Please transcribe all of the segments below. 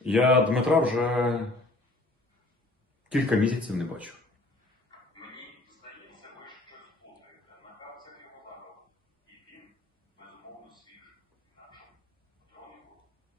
Я Дмитра вже кілька місяців не бачу. Мені здається, ви щось плутаєте. Наказ це його заклад. І він, безумовно, свіжий. Інакше Петро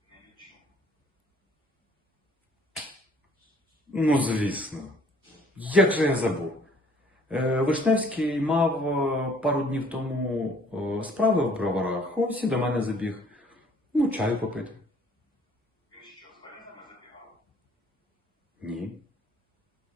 не відчув. Ну, звісно. Як же я забув? Е, Вишневський мав е, пару днів тому е, справи в броварах, ось і до мене забіг. Ну, чаю попити. Ні.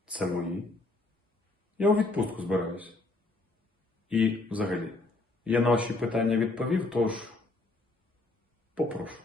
Це мої. Я у відпустку збираюся. І взагалі, я на ваші питання відповів, тож попрошу.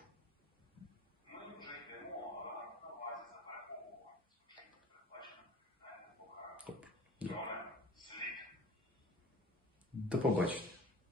До побачення.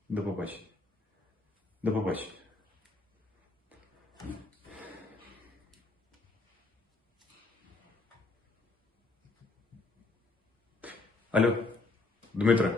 До побачення. До побачення. Алло, Дмитре,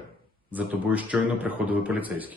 за тобою щойно приходили поліцейські.